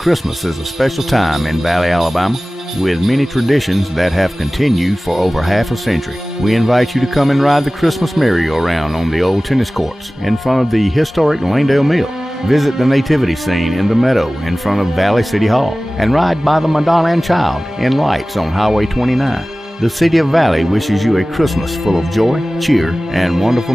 Christmas is a special time in Valley, Alabama, with many traditions that have continued for over half a century. We invite you to come and ride the Christmas merry-go-round on the old tennis courts in front of the historic Langdale Mill. Visit the nativity scene in the meadow in front of Valley City Hall and ride by the Madonna and Child in lights on Highway 29. The City of Valley wishes you a Christmas full of joy, cheer, and wonderful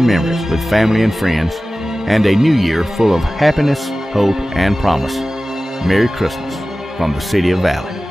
memories with family and friends, and a new year full of happiness, hope, and promise. Merry Christmas from the City of Valley.